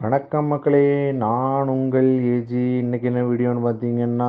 வணக்கம் மக்களே நான் உங்கள் ஏஜி. இன்றைக்கி என்ன வீடியோன்னு பார்த்தீங்கன்னா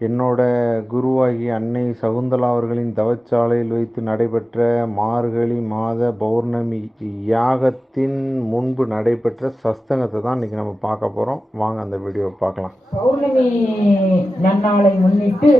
என்னோட குருவாகி அன்னை சகுந்தலா அவர்களின் தவச்சாலையில் வைத்து நடைபெற்ற மார்கழி மாத பௌர்ணமி யாகத்தின் முன்பு நடைபெற்ற சஸ்தங்கத்தை தான் இன்றைக்கி நம்ம பார்க்க போகிறோம் வாங்க அந்த வீடியோவை பார்க்கலாம். பௌர்ணமி நன்னாளை முன்னிட்டு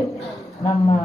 நம்ம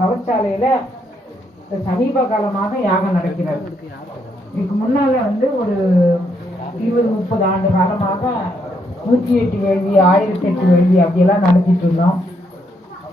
தவச்சாலையில் சமீப காலமாக யாகம் நடக்கிறது. இதுக்கு முன்னால் வந்து ஒரு இருபது முப்பது ஆண்டு காலமாக நூற்றி எட்டு வேள்வி ஆயிரத்தி எட்டு வேள்வி அப்படியெல்லாம் நடத்திட்டு இருந்தோம்.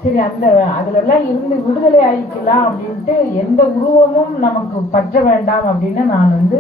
சரி அந்த அதுலெல்லாம் இருந்து விடுதலை ஆயிக்கலாம் அப்படின்ட்டு எந்த உருவமும் நமக்கு பற்ற வேண்டாம் அப்படின்னு நான் வந்து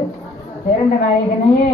பேரண்ட நாயகனே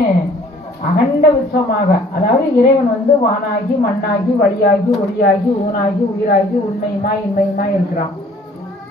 அகண்ட விஸ்வமாக அதாவது இறைவன் வந்து வானாகி மண்ணாகி வழியாகி ஒளியாகி ஊனாகி உயிராகி உண்மையுமா இன்மையுமா இருக்கிறான்.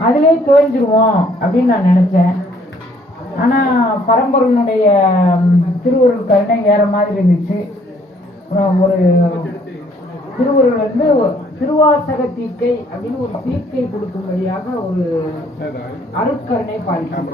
அதிலே தோன்றுருவோம் அப்படின்னு நான் நினைச்சேன். ஆனா பரம்பொருளுடைய ம், திருவருள் கருணை வேற மாதிரி இருந்துச்சு. அப்புறம் ஒரு திருவருள் வந்து திருவாசக தீர்க்கை அப்படின்னு ஒரு தீர்க்கை கொடுக்கும் வழியாக ஒரு அருட்கருணை பாலிக்கும்.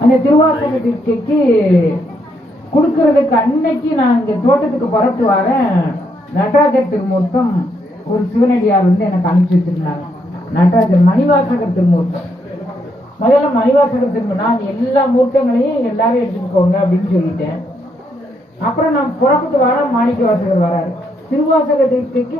அந்த திருவாசக தீர்க்கைக்கு கொடுக்கறதுக்கு அன்னைக்கு நான் இங்க தோட்டத்துக்கு புறட்டு வரேன். நடராஜர் திருமூர்த்தம் ஒரு சிவனடியார் வந்து எனக்கு அனுப்பிச்சு வச்சிருந்தாங்க. நடராஜர் மணிவாசகர் திருமூர்த்தம். முதல்ல மணிவாசகம் திரும்பினா எல்லா மூர்த்தங்களையும் எல்லாரும் எடுத்துக்கோங்க அப்படின்னு சொல்லிட்டேன். அப்புறம் நான் புறப்பட்டு வர மாணிக்க வாசகர் வராரு. திருவாசக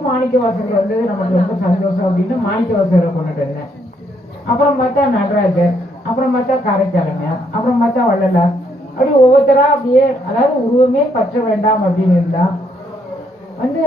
மாணிக்க வாசகர் வந்தது நமக்கு ரொம்ப சந்தோஷம் அப்படின்னு மாணிக்க வாசகரை கொண்டுட்டு இருந்தேன் அப்புறம் பார்த்தா நடராஜர் அப்புறம் பார்த்தா காரைக்காலங்க அப்புறம் பார்த்தா வள்ளலார். அப்படி ஒவ்வொருத்தரா அப்படியே அதாவது உருவமே பற்ற வேண்டாம் அப்படின்னு இருந்தா வந்து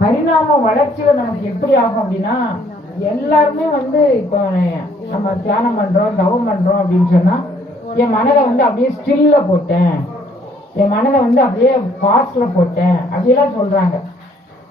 பரிணாம வளர்ச்சியில நமக்கு எப்படி ஆகும் அப்படின்னா எல்லாருமே வந்து இப்போ நம்ம தியானம் பண்றோம் தவம் பண்றோம் அப்படின்னு சொன்னா என் மனதை வந்து அப்படியே ஸ்டில்ல போட்டேன். என் மனதை வந்து அப்படியே பாஸ்ட்ல போட்டேன். அப்படியெல்லாம் சொல்றாங்க.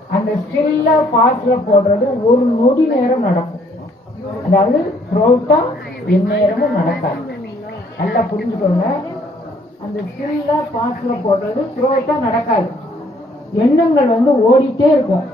அந்த ஸ்டில்ல பாஸ்ட்ல போடுறது ஒரு நொடி நேரம் நடக்கும். அதாவது த்ரோட்டா எந்நேரமும் நடக்காது. நல்லா புரிஞ்சுக்கோங்க. அந்த ஸ்டில்ல பாஸ்ட்ல போடுறது த்ரோட்டா நடக்காது. எண்ணங்கள் வந்து ஓடிட்டே இருக்கும்.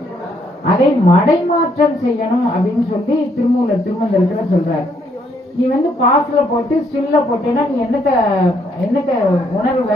அதை மடைமாற்றம் செய்யணும் அப்படின்னு சொல்லி திருமூலர் திருமந்திரத்துல சொல்றாரு. நீ வந்து பாஸ்ல போட்டு ஸ்டில்ல போட்டேன்னா நீ என்னத்த என்னத்த உணர்வ?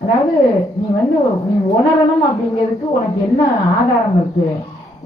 அதாவது நீ வந்து நீ உணரணும் அப்படிங்கிறதுக்கு உனக்கு என்ன ஆதாரம் இருக்கு?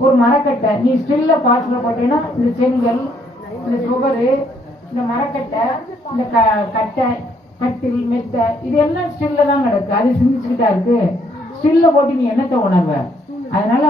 ஒரு மரக்கட்டை. நீ ஸ்டில்ல பாஸ்ல போட்டேன்னா இந்த செங்கல் இந்த சுகரு இந்த மரக்கட்டை இந்த க கட்டை கட்டில் மெத்தை இது எல்லாம் ஸ்டில்ல தான் கிடக்கு. அது சிந்திச்சுக்கிட்டா இருக்கு. ஸ்டில்ல போட்டு நீ என்னத்தை உணர்வை? அதனால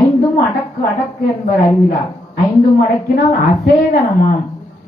ஐந்தும் அடக்கு அடக்கு என்பர் அறிவிலார் ஐந்தும் அடக்கினால் அசேதனமாம்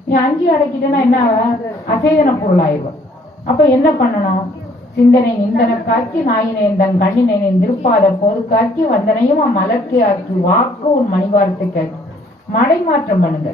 நீ அஞ்சு அடக்கிட்டேன்னா என்ன? ஆவ? அசேதன பொருளாயிடும் அப்ப என்ன பண்ணணும்? சிந்தனை நிந்தனக்காக்கி நாயினேன் தன் கண்ணினை திருப்பாத போதுக்காக்கி வந்தனையும் அம்மலர்க்கே ஆக்கி வாக்கு உன் மணிவார்த்திக்க மடை மாற்றம் பண்ணுங்க.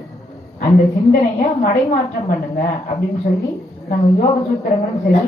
அந்த சிந்தனைய மடைமாற்றம் பண்ணுங்க அப்படின்னு சொல்லி நம்ம யோக சூத்திரங்களும் சரி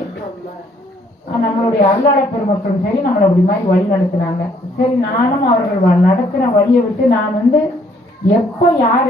நம்மளுடைய அல்லாட பெருமக்களும் சரி நம்மளை அப்படி மாதிரி வழி நடத்துனாங்க சரி நானும் அவர்கள் வ- வழியை விட்டு நான் வந்து எப்போ யார்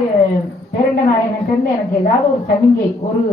பேரண்ட நாயகன் சேர்ந்து எனக்கு ஏதாவது ஒரு சமிங்கை ஒரு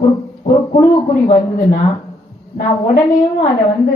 ஒரு ஒரு குழுவுக்குறி வந்ததுன்னா நான் உடனேயும் அதை வந்து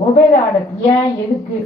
உபேத ஆர்டர் ஏன் எதுக்கு?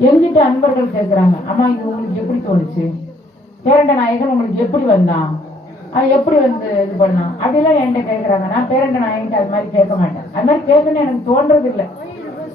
எங்கிட்ட அன்பர்கள் கேட்குறாங்க அம்மா இது உங்களுக்கு எப்படி தோணுச்சு? பேரண்ட நாயகன் உங்களுக்கு எப்படி வந்தான்? அது எப்படி வந்து இது பண்ணலாம் அப்படிலாம் என்கிட்ட கேட்குறாங்க நான் பேரண்ட என்கிட்ட அது மாதிரி கேட்க மாட்டேன். அது மாதிரி கேட்கணும்னு எனக்கு தோன்றது இல்லை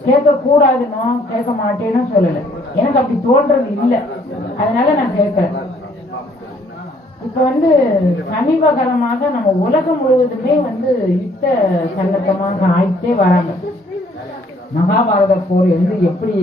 கேட்க கூடாதுன்னு கேட்க மாட்டேன்னு சொல்லலை. எனக்கு அப்படி தோன்றது இல்லை. அதனால நான் கேட்கறேன் இப்ப வந்து சமீப காலமாக நம்ம உலகம் முழுவதுமே வந்து யுத்த சங்கத்தமாக ஆயிட்டே வராங்க. மகாபாரத போர் வந்து எப்படி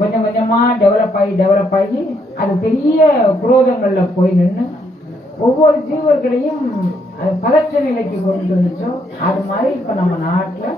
கொஞ்சம் கொஞ்சமா டெவலப் ஆகி டெவலப் ஆகி அது பெரிய குரோதங்கள்ல போய் நின்று ஒவ்வொரு ஜீவர்களையும் அது பதற்ற நிலைக்கு கொண்டு வந்துச்சோம் அது மாதிரி இப்ப நம்ம நாட்டுல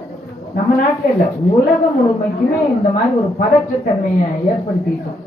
நம்ம நாட்டுல இல்ல உலகம் முழுமைக்குமே இந்த மாதிரி ஒரு பதற்றத்தன்மையை ஏற்படுத்திட்டோம்.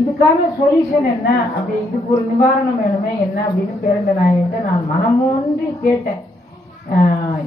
இதுக்கான சொல்யூஷன் என்ன? அப்படி இதுக்கு ஒரு நிவாரணம் வேணுமே என்ன அப்படின்னு பிறந்த நாயகிட்ட நான் மனமோன்றி கேட்டேன்.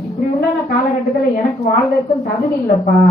இப்படி உண்டான காலகட்டத்தில் எனக்கு வாழ்றதுக்கும் தகுதி இல்லைப்பா.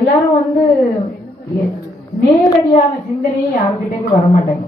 எல்லாரும் வந்து நேரடியான சிந்தனையே யாருக்கிட்டே வர மாட்டாங்க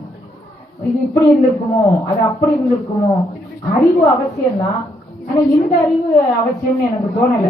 இது இப்படி இருந்திருக்குமோ? அது அப்படி இருந்திருக்குமோ? அறிவு அவசியம்தான் ஆனா இந்த அறிவு அவசியம்னு எனக்கு தோணல.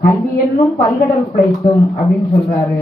கல்வி என்னும் பல்கடல் பிழைத்தும் அப்படின்னு சொல்றாரு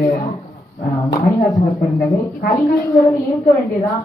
மணிவாசகர் பிறந்தவை கல்விங்கிறது இருக்க வேண்டியதான்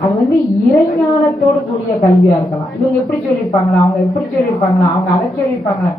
அது வந்து இறைஞானத்தோடு கூடிய கல்வியா இருக்கலாம். இவங்க எப்படி சொல்லியிருப்பாங்களா? அவங்க எப்படி சொல்லியிருப்பாங்களா? அவங்க அதை சொல்லியிருப்பாங்களா?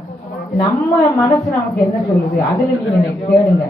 நம்ம மனசு நமக்கு என்ன சொல்லுது? அதுல நீங்க தேடுங்க.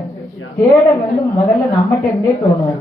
தேடல் வந்து முதல்ல நம்மகிட்ட இருந்தே தோணும்.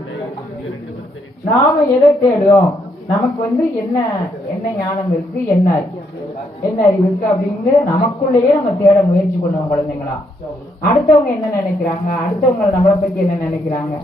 நாம எதை தேடுறோம்? நமக்கு வந்து என்ன என்ன ஞானம் இருக்கு என்ன அறிவு என்ன அறிவு இருக்கு அப்படிங்கிற நமக்குள்ளேயே நம்ம தேட முயற்சி பண்ணுவோம் குழந்தைங்களா. அடுத்தவங்க என்ன நினைக்கிறாங்க? அடுத்தவங்க நம்மளை பத்தி என்ன நினைக்கிறாங்க?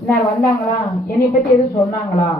இன்னார் வந்தாங்களா? என்னை பத்தி எதுவும் சொன்னாங்களா?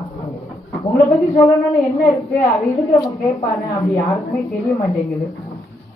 உங்களை பத்தி சொல்லணும்னு என்ன இருக்கு? அது இதுக்கு நம்ம கேட்பானு அப்படி யாருக்குமே தெரிய மாட்டேங்குது.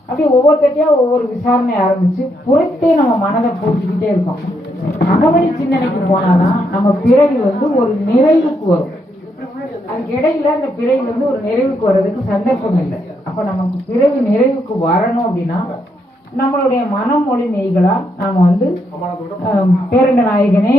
அப்படி ஒவ்வொருத்தட்டையா ஒவ்வொரு விசாரணை ஆரம்பிச்சு புறத்தே நம்ம மனதை போட்டுக்கிட்டே இருக்கோம். அகவழி சிந்தனைக்கு போனாதான் நம்ம பிறவி வந்து ஒரு நிறைவுக்கு வரும். அதுக்கு இடையில அந்த பிறவி வந்து ஒரு நிறைவுக்கு வர்றதுக்கு சந்தர்ப்பம் இல்லை. அப்ப நமக்கு பிறவி நிறைவுக்கு வரணும் அப்படின்னா நம்மளுடைய மனமொழி மெய்களா நாம வந்து பேரண்ட நாயகனே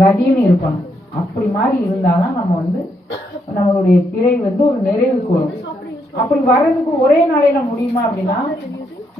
கதின்னு இருக்கணும் அப்படி மாதிரி இருந்தாதான் நம்ம வந்து நம்மளுடைய பிறை வந்து ஒரு நிறைவுக்கு வரும். அப்படி வர்றதுக்கு ஒரே நாளையில முடியுமா அப்படின்னா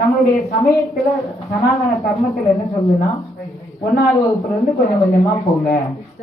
நம்மளுடைய சமயத்துல சனாதன கர்மத்துல என்ன சொல்லுன்னா ஒன்னாவது வகுப்புல இருந்து கொஞ்சம் கொஞ்சமா போங்க.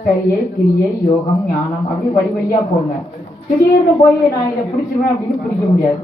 கரியை கிரியை யோகம் ஞானம் அப்படி வழி வழியா போங்க. திடீர்னு போய் நான் இதை பிடிச்சிருவேன் அப்படின்னு பிடிக்க முடியாது.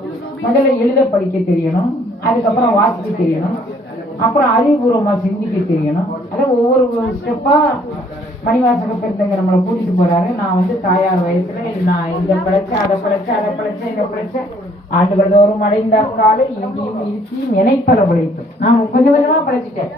முதல்ல எழுத படிக்க தெரியணும். அதுக்கப்புறம் வாசிக்க தெரியணும். அப்புறம் அறிவுபூர்வமா சிந்திக்க தெரியணும். அதான் ஒவ்வொரு ஸ்டெப்பா மணிவாசக பெருந்தங்க நம்மளை கூட்டிட்டு போறாரு. நான் வந்து தாயார் வயசுல நான் இதை படைச்சேன் அதை படைச்சேன் அதை படைச்சேன் இதை படைச்சேன். ஆண்டுகள் தோறும் அடைந்தாக்கால இங்கேயும் இருக்கியும் இணைப்பல பிழைப்பு நான் கொஞ்சம் கொஞ்சமா பிழைச்சிட்டேன்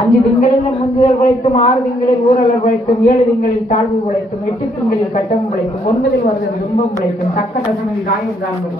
அஞ்சு திங்களில் முந்துதல் உழைத்தும் ஆறு திங்களில் ஊரலர் உழைத்தும் ஏழு திங்களில் தாழ்வு உழைத்தும் எட்டு திங்களில் கட்டமும் உழைத்தும் ஒன்பதில் வருதல் துன்பம் உழைத்தும் தக்க தசமில் காயம் காண்பது.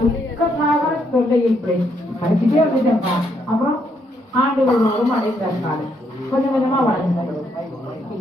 துக்கமாக தொல்லையில் படிச்சுட்டே வந்துட்டேன்ப்பா அப்புறம் ஆண்டு ஆண்டுகள் அடைந்தார் காலம் கொஞ்சம் கொஞ்சமா வளர்ந்தார்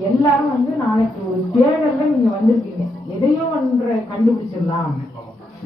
எல்லாரும் வந்து நாளைக்கு ஒரு தேடல்ல நீங்க வந்திருக்கீங்க. எதையோ ஒன்றை கண்டுபிடிச்சிடலாம்.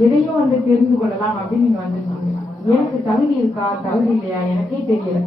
எதையோ வந்து தெரிந்து கொள்ளலாம் அப்படின்னு நீங்க வந்திருக்கீங்க. எனக்கு தகுதி இருக்கா? தகுதி இல்லையா? எனக்கே தெரியல.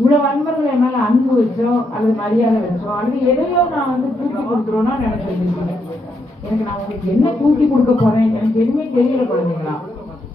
இவ்வளவு அன்பர்கள் என் மேல அன்பு வச்சோ அல்லது மரியாதை வச்சோ அல்லது எதையோ நான் வந்து தூக்கி கொடுத்துருவோம்னா நினைச்சிருக்கீங்க எனக்கு நான் உங்களுக்கு என்ன தூக்கி கொடுக்க போறேன்? எனக்கு எதுவுமே தெரியல குழந்தைங்களா?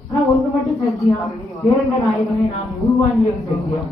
ஆனா ஒன்று மட்டும் சத்தியம். இரண்ட நாயகனை நான் உருவாங்கியது சத்தியம்.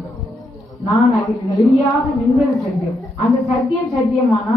நான் அதில் நெறியாக நின்றது சத்தியம். அந்த சத்தியம் சத்தியமானா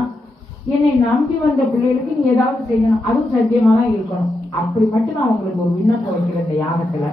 என்னை நம்பி வந்த பிள்ளைகளுக்கு நீ ஏதாவது செய்யணும். அதுவும் சத்தியமா தான் இருக்கணும். அப்படி மட்டும் நான் உங்களுக்கு ஒரு விண்ணப்பம் வைக்கிறேன் இந்த யாகத்துல.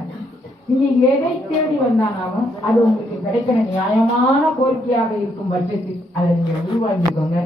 நீங்க எதை தேடி வந்தானாலும் அது உங்களுக்கு கிடைக்கிற நியாயமான கோரிக்கையாக இருக்கும் பட்சத்தில் அதை நீங்க உருவாக்கிக்கோங்க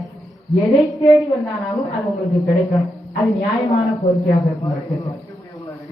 எதை தேடி வந்தானாலும் அது உங்களுக்கு கிடைக்கணும். அது நியாயமான கோரிக்கையாக இருக்கும் பட்சத்தில்.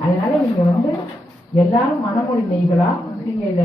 அதனால நீங்க வந்து எல்லாரும் மனமொழி நெய்களா நீங்க இத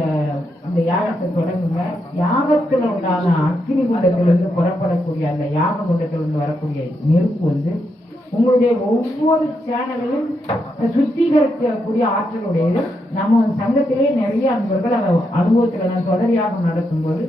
இந்த யாகத்தை தொடங்குங்க. யாகத்துல உண்டான அக்னி குண்டத்திலிருந்து புறப்படக்கூடிய அந்த யாக குண்டத்திலிருந்து வரக்கூடிய நெருப்பு வந்து உங்களுடைய ஒவ்வொரு சேனலையும் சுத்திகரிக்கக்கூடிய ஆற்றலுடையது. நம்ம சங்கத்திலே நிறைய அன்பர்கள் அந்த அனுபவத்தில் நான் தொடர் யாகம் நடத்தும்போது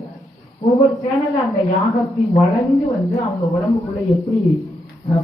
ஒவ்வொரு சேனல் அந்த யாகத்தின் வளர்ந்து வந்து அவங்க உடம்புக்குள்ள எப்படி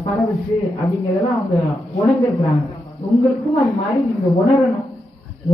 பரவுச்சு அப்படிங்கிறதெல்லாம் அவங்க உணர்ந்திருக்கிறாங்க. உங்களுக்கும் அது மாதிரி நீங்க உணரணும்.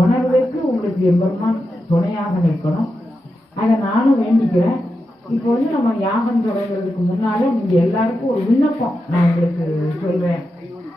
உணர்வதற்கு உங்களுக்கு எம்பெருமான் துணையாக நிற்கணும். அதை நானும் வேண்டிக்கிறேன். இப்போ வந்து நம்ம யாகம் தொடங்குறதுக்கு முன்னால நீங்க எல்லாருக்கும் ஒரு விண்ணப்பம் நான் உங்களுக்கு சொல்றேன்.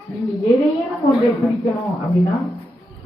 நீங்க எதையும் ஒன்றை பிடிக்கணும் அப்படின்னா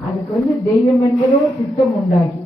அதுக்கு வந்து தெய்வம் என்கிற ஒரு திட்டம் உண்டாகி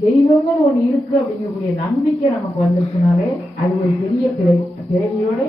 தெய்வங்கள் ஒண்ணு இருக்கு அப்படிங்கக்கூடிய நம்பிக்கை நமக்கு வந்துருச்சுனாலே அது ஒரு பெரிய பிறவி. பிறவியோட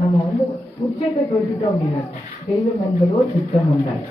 நம்ம வந்து உச்சத்தை தொட்டுட்டோம் அப்படின்னா தெய்வம் என்பது ஒரு திட்டம் உண்டாகி.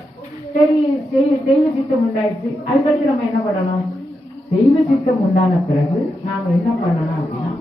சரி தெய்வ தெய்வ சித்தம் உண்டாயிடுச்சு. அதுக்கடுத்து நம்ம என்ன பண்ணணும்? தெய்வ சித்தம் உண்டான பிறகு நாம என்ன பண்ணணும் அப்படின்னா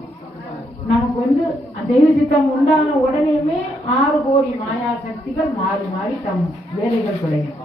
நமக்கு வந்து அந்த தெய்வ சித்தம் உண்டான உடனேயுமே ஆறு கோடி மாயா சக்திகள் மாறி மாறி தம் வேலைகள் தொடங்கும்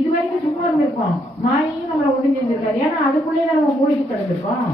இது வரைக்கும் சும்மா இருந்திருக்கோம். மாயையும் நம்மளை ஒண்ணு செஞ்சிருக்காரு ஏன்னா அதுக்குள்ளேயே நம்ம மூழ்கி கிடந்திருக்கோம்.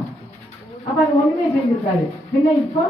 அப்ப அது ஒண்ணுமே செஞ்சிருக்காது. பின்ன இப்போ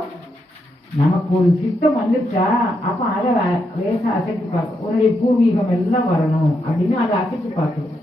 நமக்கு ஒரு சித்தம் வந்துருச்சா? அப்ப அதை வேச அசைச்சு பார்க்கும் உன்னுடைய பூர்வீகம் எல்லாம் வரணும் அப்படின்னு அதை அசைச்சு பார்க்கணும்.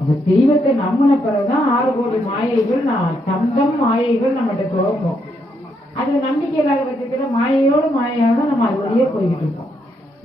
அப்ப தெய்வத்தை நம்பின பிறகுதான் ஆறு கோடி மாயைகள் நான் தந்தம் மாயைகள் நம்மகிட்ட துவங்கும் அதுல நம்பிக்கை இல்லாத பட்சத்துல மாயையோடு மாயையோட நம்ம அது போய்கிட்டு இருக்கோம்.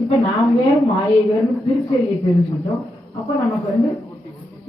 இப்ப நாம் வேறு மாயை வேறுனு பிரிச்சறிய தெரிஞ்சுட்டோம் அப்ப நமக்கு வந்து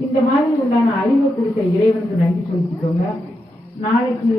இந்த மாதிரி உண்டான அறிவு கொடுத்த இறைவனுக்கு நன்றி சொல்லிக்கிட்டோங்க. நாளைக்கு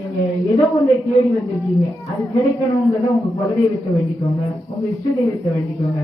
நீங்க ஏதோ ஒன்றை தேடி வந்திருக்கீங்க. அது கிடைக்கணுங்கிறத உங்க குலதெய்வத்தை வேண்டிக்கோங்க. உங்க இஷ்ட தெய்வத்தை வேண்டிக்கோங்க.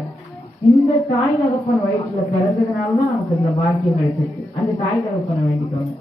இந்த தாய் தகப்பன் வயிற்றுல பிறந்ததுனால தான் நமக்கு இந்த பாக்கியம் கிடைச்சிருக்கு. அந்த தாய் தகப்பனை வேண்டிக்கோங்க.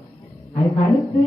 அதுக்கு அடுத்து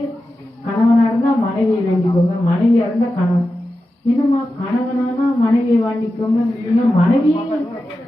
மனைவியை வேண்டிக்கோங்க நீங்க மனைவியே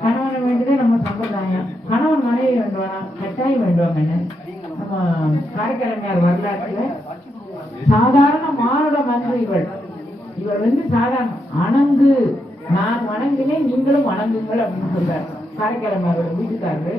கணவனை வேண்டியதே நம்ம சம்பிரதாயம். கணவன் மனைவி வேண்டுவானா கட்டாயம் வேண்டுவாங்க நம்ம காரைக்கிழமையார் வரலாற்றுல சாதாரண மானுட மன்று இவள் இவள் வந்து சாதாரண அணங்கு நான் வணங்கினேன் நீங்களும் வணங்குங்கள் அப்படின்னு சொல்றாரு. காரைக்கிழமையாரோட வீட்டுக்காரரு.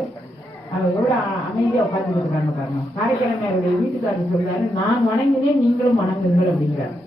அவர் எவ்வளவு அ- அமைதியா உட்கார்ந்துட்டு இருக்காங்க பாருங்க. காரைக்கிழமையாருடைய வீட்டுக்காரர் சொல்றாரு நான் வணங்கினேன் நீங்களும் வணங்குங்கள் அப்படிங்கிறாரு.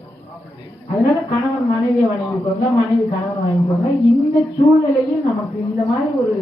அதனால கணவன் மனைவியை வணங்கிக்கோங்க மனைவி கணவன் வாங்கிக்கோங்க இந்த சூழ்நிலையில் நமக்கு இந்த மாதிரி ஒரு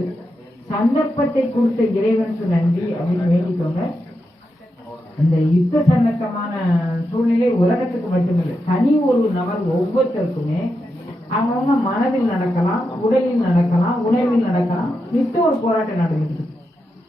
சந்தர்ப்பத்தை கொடுத்த இறைவனுக்கு நன்றி அப்படின்னு வேண்டிக்கோங்க. அந்த யுத்த சந்தர்ப்பமான சூழ்நிலை உலகத்துக்கு மட்டுமில்லை. தனி ஒரு நபர் ஒவ்வொருத்தருக்குமே அவங்கவுங்க மனதில் நடக்கலாம் உடலில் நடக்கலாம் உணர்வில் நடக்கலாம் நித்த ஒரு போராட்டம் நடந்துருக்கு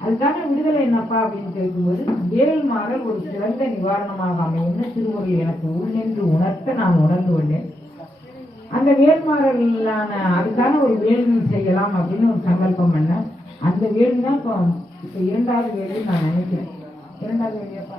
அதுக்கான விடுதலை என்னப்பா அப்படின்னு கேட்கும்போது ஏழு மாறல் ஒரு சிறந்த நிவாரணமாக அமையும்னு திருமுறையில் எனக்கு உள்ளென்று உணர்த்த நான் உணர்ந்து கொண்டேன். அந்த வேல்மாறலான அதுக்கான ஒரு வேள்வி செய்யலாம் அப்படின்னு ஒரு சங்கல்பம் பண்ணேன் அந்த வேள்வி தான் இப்போ இப்போ இரண்டாவது வேள்வி நான் நினைக்கிறேன். இரண்டாவது வேள்வியாப்பா?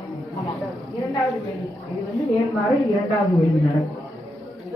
இரண்டாவது வேள்வி. இது வந்து வேல்மாறல் இரண்டாவது வேள்வி நடக்கும்.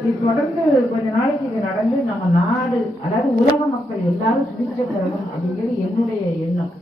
இது தொடர்ந்து கொஞ்ச நாளைக்கு இது நடந்து நம்ம நாடு அதாவது உலக மக்கள் எல்லாரும் சுபிச்ச பெறணும் அப்படிங்கிறது என்னுடைய எண்ணம்.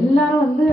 எல்லாரும் வந்து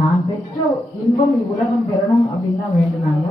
நான் பெற்ற இன்பம் உலகம் பெறணும் அப்படின்னு தான் வேண்டுனாங்க.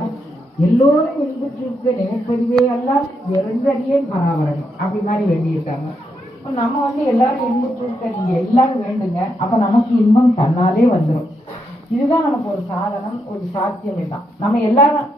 எல்லோரும் இன்பத்திற்கு நினைப்பதுவே எல்லாம் வெறுந்தடியே பராமரணம் அப்படி மாதிரி வேண்டியிருக்காங்க இப்போ நம்ம வந்து எல்லாரும் இன்பத்திற்கு நீங்க எல்லாரும் வேண்டுங்க. அப்ப நமக்கு இன்பம் தன்னாலே வந்துடும் இதுதான் நமக்கு ஒரு சாதனம் ஒரு சாத்தியமே தான் நம்ம எல்லாரும்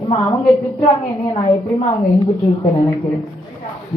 இம்மா அவங்க திட்டுறாங்க என்னைய நான் எப்படிமா அவங்க இன்புற்று இருக்க நினைக்கிறேன்?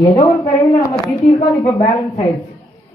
ஏதோ ஒரு பிறவில நம்ம திட்டிருக்கோம் அது இப்போ பேலன்ஸ் ஆயிடுச்சு.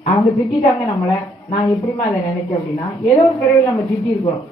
அவங்க திட்டிட்டாங்க நம்மளை நான் எப்படிமா அதை நினைக்க அப்படின்னா ஏதோ ஒரு பிறவில நம்ம திட்டிருக்கிறோம்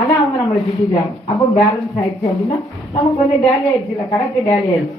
ஆனால் அவங்க நம்மளை திட்டிட்டாங்க. அப்போ பேலன்ஸ் ஆயிடுச்சு அப்படின்னா நமக்கு வந்து டேலி ஆயிடுச்சு இல்லை கணக்கு டேலி ஆயிடுச்சு.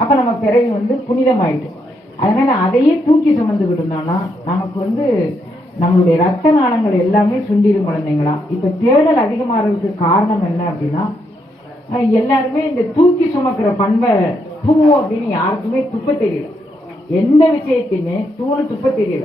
அப்போ நம்ம பிறகு வந்து புனிதமாயிட்டு. அதனால அதையே தூக்கி சுமந்துக்கிட்டு இருந்தோம்னா நமக்கு வந்து நம்மளுடைய ரத்த நாணங்கள் எல்லாமே சுண்டிடும் குழந்தைங்களா? இப்போ தேடல் அதிகமாகிறதுக்கு காரணம் என்ன அப்படின்னா எல்லாருமே இந்த தூக்கி சுமக்கிற பண்பை தூவும் அப்படின்னு யாருக்குமே துப்ப தெரியல. எந்த விஷயத்தையுமே தூணு துப்ப தெரியல.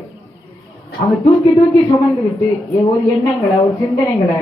அவங்க தூக்கி தூக்கி சுமந்துக்கிட்டு ஒரு எண்ணங்களை ஒரு சிந்தனைகளை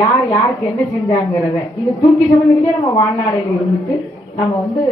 யார் யாருக்கு என்ன செஞ்சாங்கிறத. இது தூக்கி சுமந்துக்கிட்டே நம்ம வாழ்நாளையில் இருந்துட்டு நம்ம வந்து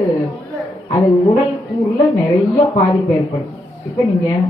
அது உடல் கூறில் நிறைய பாதிப்பு ஏற்படும். இப்போ நீங்கள்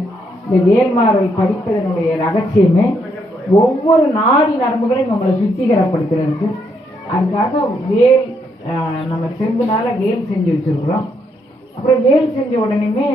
இந்த வேல்மாறல் படிப்பதனுடைய ரகசியமே ஒவ்வொரு நாடி நரம்புகளையும் நம்மளை சுத்திகரப்படுத்துறதுக்கு அதுக்காக வேல் நம்ம செம்புனால வேல் செஞ்சு வச்சுருக்குறோம். அப்புறம் வேல் செஞ்ச உடனேமே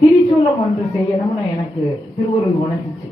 திரிச்சூலம் ஒன்று செய்யணும்னு எனக்கு திருவள்ளுவர் உணர்ந்துச்சு.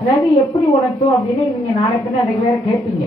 அதாவது எப்படி உணர்த்தும் அப்படின்னு நீங்க நாளை பின்ன அதை வேற கேட்பீங்க.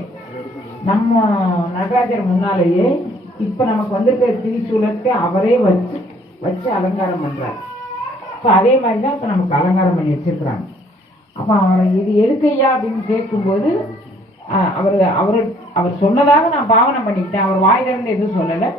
நம்ம நடராஜர் முன்னாலேயே இப்ப நமக்கு வந்திருக்கிற திரிசூலத்தை அவரே வச்சு வச்சு அலங்காரம் பண்றாரு. இப்போ அதே மாதிரி தான் இப்போ நமக்கு அலங்காரம் பண்ணி வச்சிருக்கிறாங்க. அப்போ அவரை இது எதுக்கையா அப்படின்னு கேட்கும்போது அவர் அவர் அவர் சொன்னதாக நான் பாவனை பண்ணிக்கிட்டேன். அவர் வாயிலிருந்து எதுவும் சொல்லலை.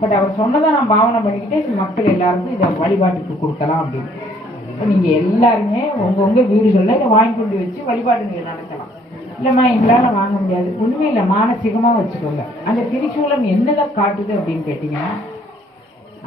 பட் அவர் சொன்னதாக நான் பாவனை பண்ணிக்கிட்டே மக்கள் எல்லாருக்கும் இதை வழிபாட்டுக்கு கொடுக்கலாம் அப்படின்னு. நீங்கள் எல்லாருமே உங்கவுங்க வீடுகளில் இதை வாங்கி கொண்டு வச்சு வழிபாடு நீங்கள் நடத்தலாம். இல்லைம்மா எங்களால் வாங்க முடியாது. ஒன்றுமே இல்லை மானசீகமாக வச்சுக்கோங்க. அந்த திரிசூலம் என்னதான் காட்டுது அப்படின்னு கேட்டிங்கன்னா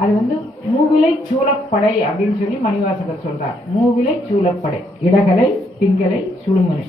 அது வந்து மூவிலை சூலப்படை அப்படின்னு சொல்லி மணிவாசகர் சொல்றார். மூவிலை சூலப்படை இடகலை திங்களை சுழுமுனை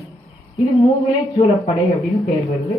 இது மூவிலை சூலப்படை அப்படின்னு பெயர் வருது.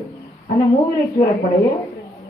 அந்த மூவிலை சூலப்படையை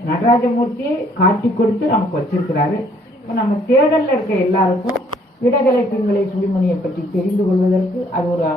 நடராஜமூர்த்தியை காட்டி கொடுத்து நமக்கு வச்சிருக்கிறாரு. இப்போ நம்ம தேடல்ல இருக்க எல்லாருக்கும் இடகலை திங்களை சுழிமணியை பற்றி தெரிந்து கொள்வதற்கு அது ஒரு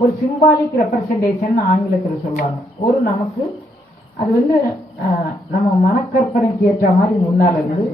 ஒரு சிம்பாலிக் ரெப்ரசன்டேஷன் ஆங்கிலத்தில் சொல்லுவாங்க. ஒரு நமக்கு அது வந்து நம்ம மனக்கற்பனைக்கு ஏற்ற மாதிரி முன்னால் இருந்து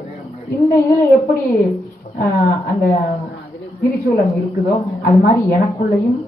இந்த இதில் எப்படி அந்த திரிசூலம் இருக்குதோ அது மாதிரி எனக்குள்ளேயும்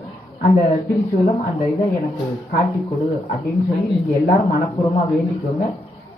அந்த திரிசூலம் அந்த இதை எனக்கு காட்டி கொடு அப்படின்னு சொல்லி நீங்கள் எல்லாரும் மனப்பூர்வமாக வேண்டிக்கோங்க.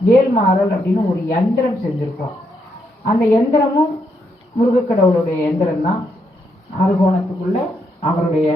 வேல்மாறல் அப்படின்னு ஒரு யந்திரம் செஞ்சுருக்கோம் அந்த எந்திரமும் முருகக்கடவுளுடைய எந்திரம் தான் அருகோணத்துக்குள்ள அவருடைய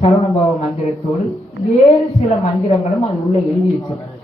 சரவணபாவ மந்திரத்தோடு வேறு சில மந்திரங்களும் அது உள்ள எழுதி வச்சிருக்காங்க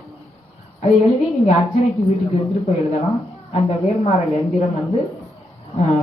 அதை எழுதி நீங்க அர்ச்சனைக்கு வீட்டுக்கு எடுத்துட்டு போய் எழுதலாம். அந்த வேர்மாறல் எந்திரம் வந்து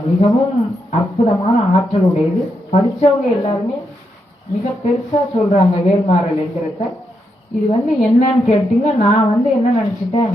மிகவும் அற்புதமான ஆற்றலுடையது. படித்தவங்க எல்லாருமே மிக பெருசா சொல்றாங்க வேர்மாறல் எந்திரத்தை. இது வந்து என்னன்னு கேட்டிங்கன்னா நான் வந்து என்ன நினைச்சிட்டேன்?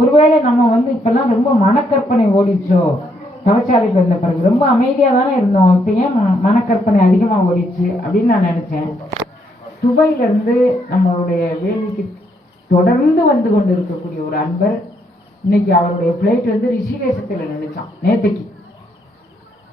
ஒருவேளை நம்ம வந்து இப்பெல்லாம் ரொம்ப மனக்கற்பனை ஓடிச்சோ தவச்சாலைக்கு வந்த பிறகு ரொம்ப அமைதியாக தானே இருந்தோம். இப்போ ஏன் ம- மனக்கற்பனை அதிகமாக ஓடிச்சு அப்படின்னு நான் நினச்சேன். துபாயிலிருந்து நம்மளுடைய வேலைக்கு தொடர்ந்து வந்து கொண்டு இருக்கக்கூடிய ஒரு அன்பர் இன்னைக்கு அவருடைய ஃப்ளைட் வந்து ரிஷிகேசத்தில் நினைச்சான் நேற்றுக்கு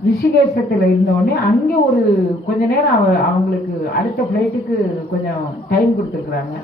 ரிஷிகேசத்தில் இருந்தோடனே அங்கே ஒரு கொஞ்ச நேரம் அவ அவங்களுக்கு அடுத்த ஃப்ளைட்டுக்கு கொஞ்சம் டைம் கொடுத்துருக்குறாங்க.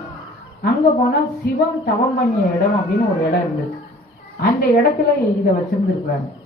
அங்கே போனால் சிவம் தவம் பண்ணிய இடம் அப்படின்னு ஒரு இடம் இருந்திருக்கு. அந்த இடத்துல இதை வச்சுருந்துருக்குறாங்க.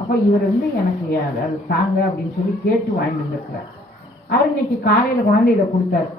அப்போ இவர் வந்து எனக்கு அது தாங்க அப்படின்னு சொல்லி கேட்டு வாங்கிட்டு வந்திருக்கிறார். அவர் இன்னைக்கு காலையில் கொண்டாந்து இதை கொடுத்தாரு.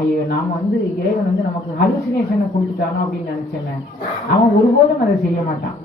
ஐயோ நாம் வந்து இறைவன் வந்து நமக்கு ஹலுசினேஷனை கொடுத்துட்டானோ அப்படின்னு நினச்சேன் அவன் ஒருபோதும் அதை செய்ய மாட்டான்.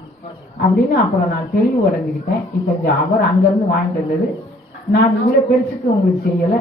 அப்படின்னு அப்புறம் நான் தெளிவு அடைஞ்சுக்கிட்டேன். இப்போ இந்த அவர் அங்கேருந்து வாங்கிட்டு வந்தது நான் இவ்வளோ பெருசுக்கு உங்களுக்கு செய்யலை.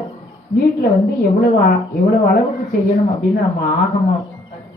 வீட்டில் வந்து எவ்வளவு எவ்வளவு அளவுக்கு செய்யணும் அப்படின்னு நம்ம ஆகம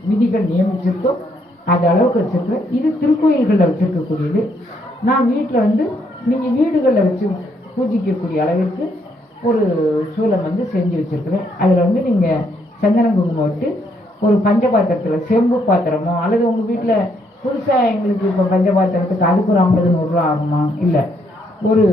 விதிகள் நியமிச்சிருக்கோம். அது அளவுக்கு வச்சிருக்கிறேன். இது திருக்கோயில்களில் வச்சிருக்கக்கூடியது. நான் வீட்டில் வந்து நீங்கள் வீடுகளில் வச்சு பூஜிக்கக்கூடிய அளவிற்கு ஒரு சூளம் வந்து செஞ்சு வச்சுருக்குறேன் அதில் வந்து நீங்கள் சந்தன குங்குமம் விட்டு ஒரு பஞ்ச பாத்திரத்தில் செம்பு பாத்திரமோ அல்லது உங்கள் வீட்டில் புதுசாக எங்களுக்கு இப்போ பஞ்ச பாத்திரத்துக்கு அதுக்கு ஒரு ஐம்பது நூறுரூவா ஆகுமா? இல்லை. ஒரு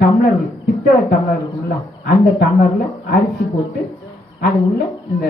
டம்ளர் பித்தளை டம்ளர் இருக்குல்ல அந்த டம்ளரில் அரிசி போட்டு அது உள்ள இந்த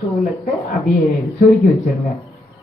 சூலத்தை அப்படியே சொருக்கி வச்சிருங்க.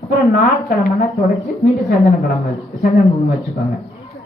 அப்புறம் நாள் கிழமைனா தொடச்சி மீண்டும் சந்தன கிழமை சந்தன குங்குமம் வச்சுக்கோங்க.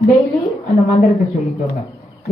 டெய்லி அந்த மந்திரத்தை சொல்லிக்கோங்க.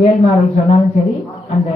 வேல்மாறல் சொன்னாலும் சரி அந்த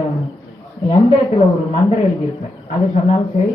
எந்திரத்தில் ஒரு மந்திரம் எழுதியிருப்பேன் அதை சொன்னாலும் சரி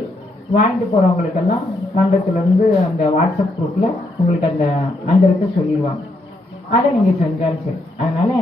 வாங்கிட்டு போகிறவங்களுக்கெல்லாம் மந்திரத்துல அந்த வாட்ஸ்அப் குரூப்பில் உங்களுக்கு அந்த மந்திரத்தை சொல்லிடுவாங்க. அதை நீங்கள் செஞ்சாலும் சரி. அதனால்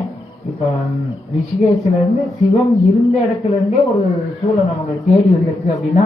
இப்போ ரிஷிகேஷ்லேருந்து சிவம் இருந்த இடத்துலருந்தே ஒரு சூழல் நமக்கு தேடி வந்திருக்கு அப்படின்னா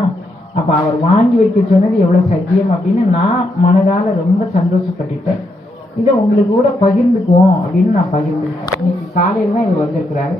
அப்போ அவர் வாங்கி வைக்க சொன்னது எவ்வளோ சத்தியம் அப்படின்னு நான் மனதால் ரொம்ப சந்தோஷப்பட்டுட்டேன். இதை உங்களுக்கு கூட பகிர்ந்துக்குவோம் அப்படின்னு நான் பகிர்ந்துருக்கேன் இன்னைக்கு காலையில் தான் இது வந்திருக்கிறாரு.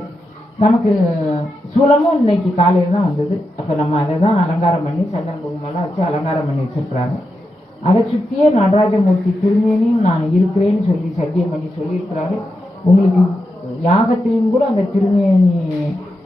நமக்கு சூலமும் இன்னைக்கு காலையில் தான் வந்தது. அப்போ நம்ம அதை தான் அலங்காரம் பண்ணி சந்தன குங்குமெல்லாம் வச்சு அலங்காரம் பண்ணி வச்சுருக்குறாங்க அதை சுற்றியே நடராஜமூர்த்தி திருமேனியும் நான் இருக்கிறேன்னு சொல்லி சத்தியம் பண்ணி சொல்லியிருக்கிறாரு. உங்களுக்கு யாகத்திலையும் கூட அந்த திருமேனி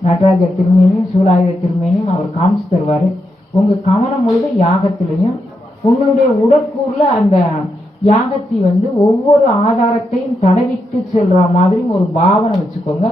நடராஜர் திருமேனியும் சூலாயுத திருமேனியும் அவர் காமிச்சு தருவார். உங்கள் கவனம் முழுவதும் யாகத்திலையும் உங்களுடைய உடற்கூரில் அந்த யாகத்தை வந்து ஒவ்வொரு ஆதாரத்தையும் தடவிட்டு செல்ற மாதிரி ஒரு பாவனை வச்சுக்கோங்க.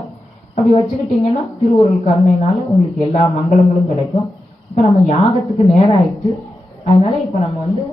அப்படி வச்சுக்கிட்டீங்கன்னா திருவுருள் கருணையினால உங்களுக்கு எல்லா மங்களங்களும் கிடைக்கும். இப்போ நம்ம யாகத்துக்கு நேரம் ஆயிடுச்சு அதனால இப்போ நம்ம வந்து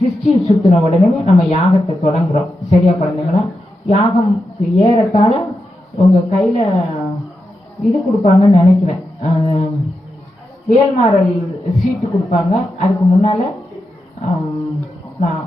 திருஷ்டி சுத்தின உடனே நம்ம யாகத்தை தொடங்குறோம். சரியா குழந்தைங்களா யாகம் ஏறத்தாழ உங்க கையில இது கொடுப்பாங்கன்னு நினைக்கிறேன். வேல்மாறல் சீட்டு கொடுப்பாங்க. அதுக்கு முன்னால நான்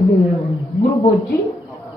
இது குரு போற்றி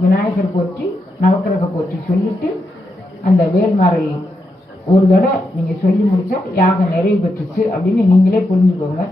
விநாயகர் போற்றி நவக்கிரக போற்றி சொல்லிட்டு அந்த வேல்மாரல் ஒரு தடவை நீங்கள் சொல்லி முடித்தா யாகம் நிறைவு பெற்றுச்சு அப்படின்னு நீங்களே புரிஞ்சுக்கோங்க.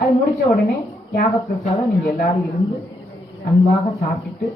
அது முடித்த உடனே யாக பிரசாதம் நீங்கள் எல்லாரும் இருந்து அன்பாக சாப்பிட்டுட்டு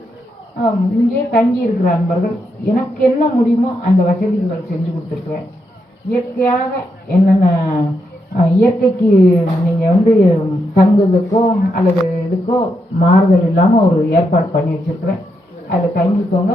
இங்கே இங்கேயே தங்கி இருக்கிற அன்பர்கள் எனக்கு என்ன முடியுமோ அந்த வசதிகளை செஞ்சு கொடுத்துருக்குறேன். இயற்கையாக என்னென்ன இயற்கைக்கு நீங்கள் வந்து தங்குறதுக்கோ அல்லது இதுக்கோ மாறுதல் இல்லாமல் ஒரு ஏற்பாடு பண்ணி வச்சுருக்குறேன். அதில் தங்கிக்கோங்க.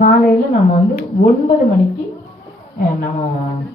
காலையில் நம்ம வந்து ஒன்பது மணிக்கு நம்ம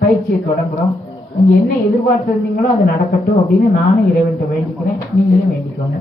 பயிற்சியை தொடங்குகிறோம் நீங்கள் என்ன எதிர்பார்த்துருந்தீங்களோ அது நடக்கட்டும் அப்படின்னு நானும் இறைவன்கிட்ட வேண்டிக்கிறேன். நீங்களும் வேண்டிக்கோங்க.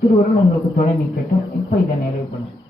திருவருள் உங்களுக்கு துணை நிற்கட்டும் இப்போ இதை நிறைவு பண்ணுறேன்